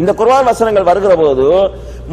இந்த குர்வான் வசனங்கள் வருகிற போது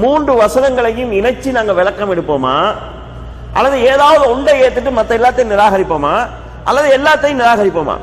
மூன்று வசனங்களையும் இணைச்சு நாங்க விளக்கம் எடுப்போமா? அல்லது ஏதாவது ஒன்றை ஏத்துட்டு மத்த எல்லாத்தையும் நிராகரிப்போமா? அல்லது எல்லாத்தையும் நிராகரிப்போமா?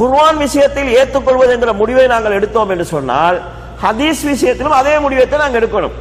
குர்வான் விஷயத்தில் ஏற்றுக்கொள்வது என்ற முடிவை நாங்கள் எடுத்தோம் என்று சொன்னால் ஹதீஸ் விஷயத்திலும் அதே முடிவை நாங்கள் எடுக்கணும்.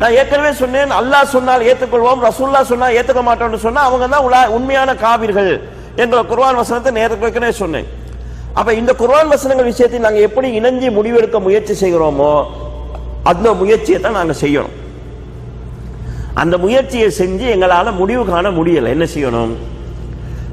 நான் ஏற்கனவே சொன்னேன் அல்லாஹ் சொன்னால் ஏற்றுக்கொள்வோம் ரசூல்லா சொன்னால் ஏற்றுக்க மாட்டோம்னு சொன்னால் அவங்க தான் உண்மையான காவிர்கள் என்ற குர்வான் வசனத்தை நேரத்துக்கு சொன்னேன். அப்ப இந்த குர்வான் வசனங்கள் விஷயத்தை நாங்க எப்படி இணைஞ்சு முடிவெடுக்க முயற்சி செய்கிறோமோ அந்த முயற்சியை தான் நாங்க செய்யணும். அந்த முயற்சியை செஞ்சு எங்களால முடிவு காண முடியல. என்ன செய்யணும்?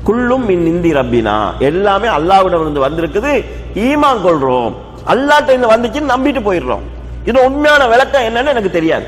குள்ளும் மின் இந்தி ரப்பினா. எல்லாமே அல்லாவிடம் இருந்து வந்திருக்குது. ஈமான் கொள்றோம். அல்லாட்ட இருந்து வந்துச்சுன்னு நம்பிட்டு போயிடுறோம். இது உண்மையான விளக்கம் என்னன்னு எனக்கு தெரியாது.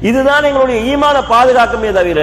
இதுதான் எங்களுடைய ஈமான பாதுகாக்குமே தவிர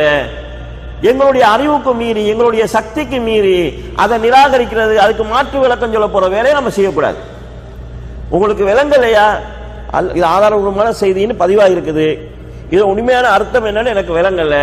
எங்களுடைய அறிவுக்கு மீறி எங்களுடைய சக்திக்கு மீறி அதை நிராகரிக்கிறது அதுக்கு மாற்று விளக்கம் சொல்ல போற வேலையை நம்ம செய்யக்கூடாது. உங்களுக்கு விளங்கலையா இது ஆதாரபூர்வமான செய்தின்னு பதிவாக இருக்குது இது உண்மையான அர்த்தம் என்னன்னு எனக்கு விளங்கல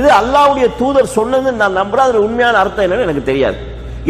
இது அல்லாவுடைய தூதர் சொன்னதுன்னு நான் நம்புறேன். அதுல உண்மையான அர்த்தம் என்னன்னு எனக்கு தெரியாது.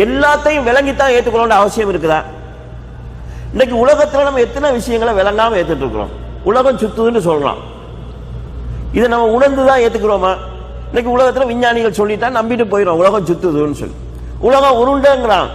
எல்லாத்தையும் விளங்கித்தான் ஏற்றுக்கொள்ள அவசியம் இருக்குதா? இன்னைக்கு உலகத்துல நம்ம எத்தனை விஷயங்களை விளங்காம ஏத்துட்டு இருக்கிறோம்? உலகம் சுத்துதுன்னு சொல்றோம் இதை நம்ம உணர்ந்து தான் ஏத்துக்கிறோமா? இன்னைக்கு உலகத்துல விஞ்ஞானிகள் சொல்லிட்டா நம்பிட்டு போயிடும் உலகம் சுத்துதுன்னு சொல்லி. உலகம் உருண்டைங்கிறான்.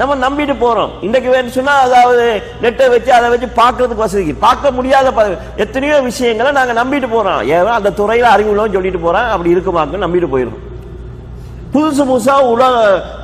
நம்ம நம்பிட்டு போறோம். இன்னைக்கு வேணும் சொன்னா அதாவது நெட்டை வச்சு அதை வச்சு பார்க்கிறதுக்கு வசதிக்கு பார்க்க முடியாத எத்தனையோ விஷயங்களை நாங்க நம்பிட்டு போறோம். ஏதோ அந்த துறையில அறிவுள்ளவன் சொல்லிட்டு போறான். அப்படி இருக்குமாக்கு நம்பிட்டு போயிடும் புதுசு புதுசா உலக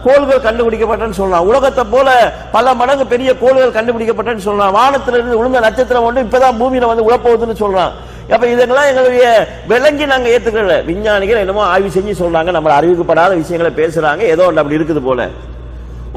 கோள்கள் கண்டுபிடிக்கப்பட்டன்னு சொல்லலாம் உலகத்தை போல பல மடங்கு பெரிய கோள்கள் கண்டுபிடிக்கப்பட்டன்னு சொல்லலாம் வானத்துல இருந்து விழுந்த நட்சத்திரம் ஒன்று இப்பதான் பூமியில வந்து உழப்போகுதுன்னு சொல்றான். அப்ப இதெல்லாம் எங்களுடைய விளங்கி நாங்க ஏத்துக்கல. விஞ்ஞானிகள் என்னமோ ஆய்வு செஞ்சு சொல்றாங்க நம்ம அறிவிக்கப்படாத விஷயங்களை பேசுறாங்க ஏதோ ஒன்று அப்படி இருக்குது போல.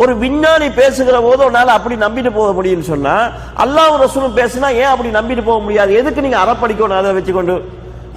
ஒரு விஞ்ஞானி பேசுகிற போது உன்னால அப்படி நம்பிட்டு போக முடியும்னு சொன்னா அல்லாஹ் ரசூலும் பேசினா ஏன் அப்படி நம்பிட்டு போக முடியாது? எதுக்கு நீங்க அறப்படிக்கணும் அதை வச்சுக்கொண்டு?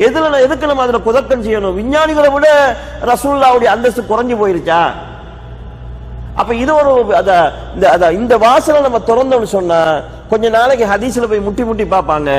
எதுல எதுக்கு நம்ம அதுல குதக்கம் செய்யணும்? விஞ்ஞானிகளை விட ரசூல்லாவுடைய அந்தஸ்து குறைஞ்சு போயிருச்சா? அப்ப இது ஒரு இந்த அத இந்த வாசலை நம்ம திறந்தோம்னு சொன்னா கொஞ்ச நாளைக்கு ஹதீஸ்ல போய் முட்டி முட்டி பார்ப்பாங்க.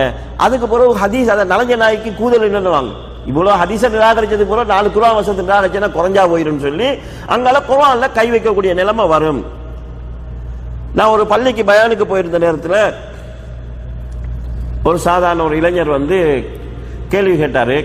அதுக்கு பிறகு ஹதீஸ் அதை நலஞ்ச நாய்க்கு கூதல் என்னவாங்க இவ்வளவு ஹதீஸை நிராகரிச்சது பிறகு நாலு குரான் வசத்தை நிராகரிச்சுன்னா குறைஞ்சா போயிரும் சொல்லி அங்கெல்லாம் குரான்ல கை வைக்கக்கூடிய நிலைமை வரும். நான் ஒரு பள்ளிக்கு பயானுக்கு போயிருந்த நேரத்தில் ஒரு சாதாரண ஒரு இளைஞர் வந்து கேள்வி கேட்டாரு.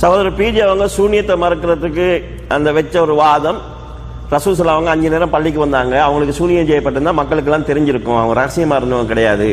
சகோதரர் பிஜி அவங்க சூனியத்தை மறக்கிறதுக்கு அந்த வச்ச ஒரு வாதம் ரசூசல் அவங்க அஞ்சு நேரம் பள்ளிக்கு வந்தாங்க. அவங்களுக்கு சூனியம் செய்யப்பட்டிருந்தா மக்களுக்கெல்லாம் தெரிஞ்சிருக்கும். அவங்க ரகசியமாக இருந்தவங்க கிடையாது.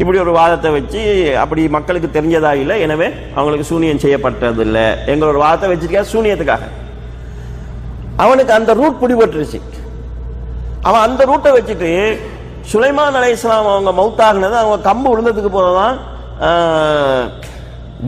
இப்படி ஒரு வாதத்தை வச்சு அப்படி மக்களுக்கு தெரிஞ்சதா இல்லை. எனவே அவங்களுக்கு சூனியம் செய்யப்பட்டது இல்லை எங்களோட வாதத்தை வச்சிருக்கா சூனியத்துக்காக. அவனுக்கு அந்த ரூட் பிடிபட்டுருச்சு. அவன் அந்த ரூட்டை வச்சுட்டு சுலைமான் அலை இஸ்லாம் அவங்க மவுத்தாகினது அவங்க கம்பு விழுந்ததுக்கு போறதான்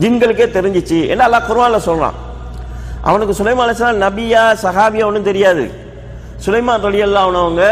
ஜின்களுக்கே தெரிஞ்சிச்சு. என்ன அல்லா குர்வானில் சொல்கிறான் அவனுக்கு சுலைமான் அலிஸ்லாம் நபியா சஹாபியா ஒன்றும் தெரியாது. சுலைமான் தொழில் அவனவங்க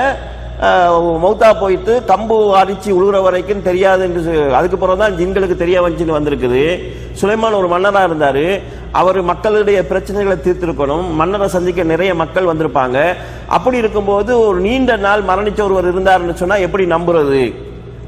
மௌத்தா போயிட்டு கம்பு அடிச்சு உழுகுற வரைக்கும் தெரியாது என்று சொ- அதுக்கு பிறகு தான் ஜின்களுக்கு தெரிய வந்துச்சுன்னு வந்திருக்குது. சுலைமான் ஒரு மன்னராக இருந்தார். அவர் மக்களுடைய பிரச்சனைகளை தீர்த்திருக்கணும். மன்னரை சந்திக்க நிறைய மக்கள் வந்திருப்பாங்க. அப்படி இருக்கும்போது ஒரு நீண்ட நாள் மரணிச்ச ஒருவர் இருந்தாருன்னு சொன்னால் எப்படி நம்புறது?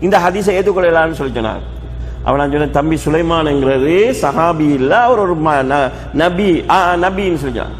இந்த ஹதீஸை ஏற்றுக்கொள்ளலான்னு சொல்லி சொன்னார். அவன் நான் சொன்னேன் தம்பி சுலைமானுங்கிறது சஹாபி இல்லை அவர் ஒரு ம- ந- நபி ஆ, ஆ, நபின்னு சொல்லிச்சான்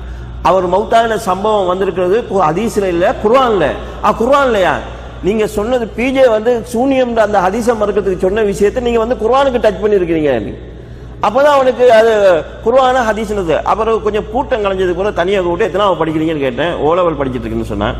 அவர் மௌத்தான சம்பவம் வந்திருக்கிறது கு- ஹதீஸ்ல குர்வான்ல குர்ஆன்ல. ஆ இல்லையா நீங்க சொன்னது பிஜே வந்து சூனியம் அந்த ஹதீஸை மறுக்கிறதுக்கு சொன்ன விஷயத்தை நீங்க வந்து குர்ஆனுக்கு டச் பண்ணியிருக்கிறீங்க அப்பதான் அவனுக்கு அது குருவான ஹதீஸ்னது. அப்புறம் கொஞ்சம் கூட்டம் கலைஞ்சது கூட தனியாக கூட்ட எத்தனை படிக்கிறீங்கன்னு கேட்டேன். ஓ லெவல் இருக்குன்னு சொன்னேன்.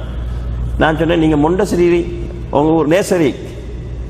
நான் சொன்னேன் நீங்க மொண்டசிரி உங்க ஊர் நேசரி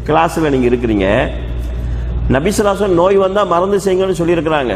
கிளாஸ்ல நீங்க இருக்கிறீங்க. நபிசுலாசன் நோய் வந்தா மருந்து செய்யுங்கன்னு சொல்லியிருக்கிறாங்க.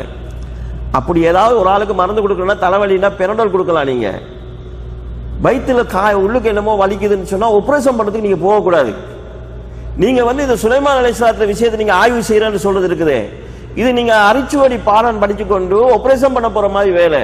அப்படி ஏதாவது ஒரு ஆளுக்கு மருந்து கொடுக்கணும்னா தலைவலினா பெரண்டல் கொடுக்கலாம் நீங்க. வயிற்றுல காய உள்ளுக்கு என்னமோ வலிக்குதுன்னு சொன்னா ஒப்பரேஷன் பண்ணுறதுக்கு நீங்க போகக்கூடாது நீங்க வந்து இந்த சுலைமான் அலைஹிஸ்ஸலாத்து விஷயத்தை நீங்க ஆய்வு செய்கிறேன்னு சொல்றது இருக்குது. இது நீங்க அரிச்சுவடி பாடம் படிச்சு கொண்டு ஒப்பரேஷன் பண்ண போற மாதிரி வேலை.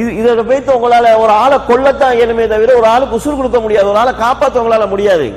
இது இதோட வைத்து உங்களால ஒரு ஆளை கொல்லத்தான் இயலுமே தவிர ஒரு ஆளுக்கு உசுர் கொடுக்க முடியாது. ஒரு ஆளை காப்பாற்ற உங்களால முடியாது.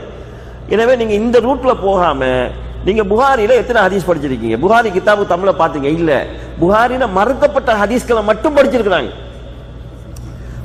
எனவே நீங்க இந்த ரூட்ல போகாம நீங்க புகாரில எத்தனை ஹதீஸ் படிச்சிருக்கீங்க? புகாரி கிதாபு தமிழ பாத்தீங்க? இல்ல. புகாரில மறுக்கப்பட்ட ஹதீஸ்களை மட்டும் படிச்சிருக்கிறாங்க.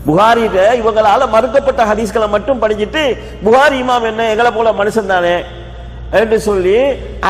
புகாரில இவங்களால மறுக்கப்பட்ட ஹதீஸ்களை மட்டும் படிச்சுட்டு புகாரி இமாம் என்ன எங்களை போல மனுஷன் தானே? என்று சொல்லி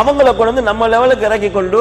அவங்கள கொண்டு வந்து நம்ம லெவலுக்கு இறக்கி கொண்டு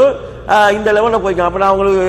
இந்த லெவலில் போய்க்கலாம். அப்ப அவங்களுக்கு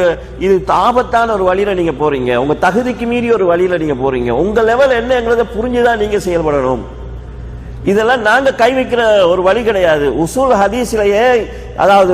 இது தாபத்தான ஒரு வழியில் நீங்கள் போகிறீங்க உங்கள் தகுதிக்கு மீறி ஒரு வழியில் நீங்கள் போகிறீங்க உங்கள் லெவல் என்னங்கிறத புரிஞ்சுதான் நீங்கள் செயல்படணும். இதெல்லாம் நாங்க கை வைக்கிற ஒரு வழி கிடையாது. உசூல் ஹதீஸ்லயே அதாவது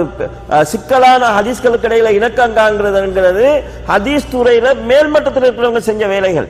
சிக்கலான ஹதீஸ்களுக்கு இடையில இணக்கங்காங்கிறதுங்கிறது ஹதீஸ் துறையில மேல்மட்டத்தில் இருக்கிறவங்க செஞ்ச வேலைகள்.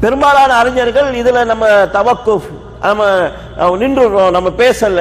பெரும்பாலான அறிஞர்கள் இதுல நம்ம தவக்குஃப் நம்ம அஹ், நின்றுடுறோம் நம்ம பேசல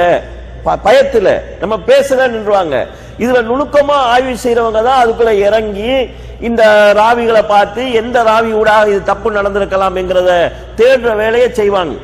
ப- பயத்துல நம்ம பேசல நின்றுவாங்க. இதுல நுணுக்கமா ஆய்வு செய்யறவங்க தான் அதுக்குள்ள இறங்கி இந்த ராவிகளை பார்த்து எந்த ராவி ஊடாக இது தப்பு நடந்திருக்கலாம் என்கிறத தேடுற வேலையை செய்வாங்க.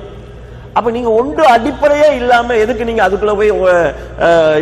அப்ப நீங்க ஒன்று அடிப்படையே இல்லாம எதுக்கு நீங்க அதுக்குள்ள போய் உங்க,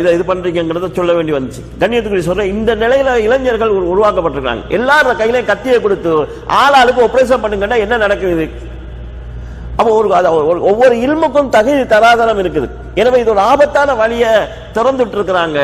இதை இது பண்றீங்கிறத சொல்ல வேண்டி வந்துச்சு. கண்ணியத்துக்குரிய சொல்ற இந்த நிலையில இளைஞர்கள் உருவாக்கப்பட்டிருக்காங்க. எல்லாரும் கையிலையும் கத்தியை கொடுத்து ஆளாளுக்கு ஒப்பரேஷன் பண்ணுங்கன்னா என்ன நடக்குது அப்போ ஒரு ஒவ்வொரு இல்முக்கும் தகுதி தராதரம் இருக்குது. எனவே இது ஒரு ஆபத்தான வழியை திறந்துட்டு இருக்கிறாங்க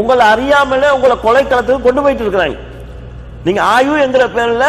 உங்களை அறியாமலே உங்களை கொலைக்களத்துக்கு கொண்டு போயிட்டு இருக்கிறாங்க நீங்க ஆயு என்கிற பேர்ல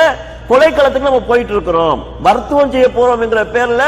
கொலைக்களத்துக்கு நம்ம போயிட்டு இருக்கிறோம் மருத்துவம் செய்ய போறோம் என்கிற பேர்ல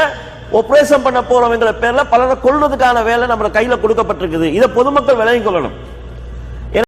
ஆபரேஷன் பண்ண போறோம் என்கிற பேர்ல பலரை கொள்வதற்கான வேலை நம்ம கையில கொடுக்கப்பட்டிருக்குது. இதை பொதுமக்கள் விளங்கிக் கொள்ளணும்.